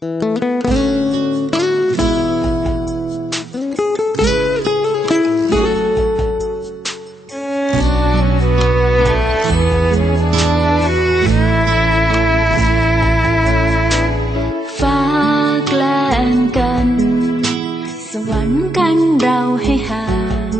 กันเราให้ห่าง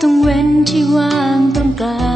ต้องเว้นที่ว่างตรงกลาง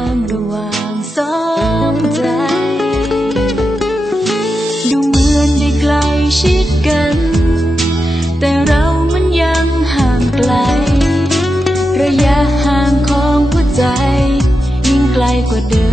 กว่าเดิ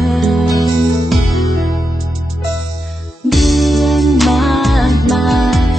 มรื่องมากมาย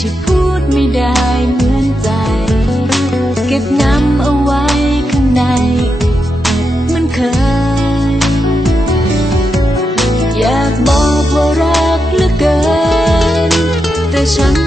ที่พูดไม่ได้เหมือนใจ เก็บงำเอาไว้ข้างในมันเคย อยากบอกว่ารักเหลือเกิน แต่ฉัน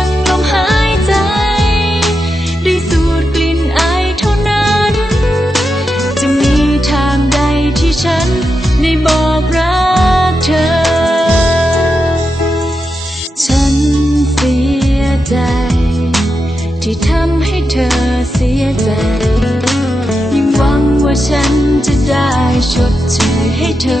ชดเชยให้เธอ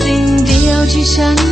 สิ่งเดียวที่ฉัน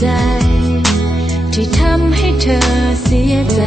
ใจ ที่ทำให้เธอเสียใจ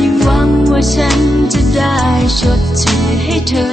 ยังหวังว่าฉันจะได้ชดเชยให้เธอ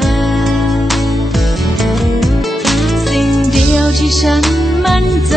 สิ่งเดียวที่ฉันมั่นใจ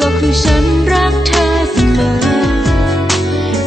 ก็คือฉันรักเธอเสมอ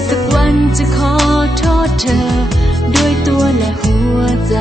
สักวันจะขอโทษเธอ ด้วยตัวและหัวใจ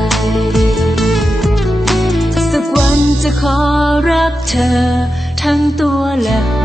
สักวันจะขอรักเธอ 尝多了。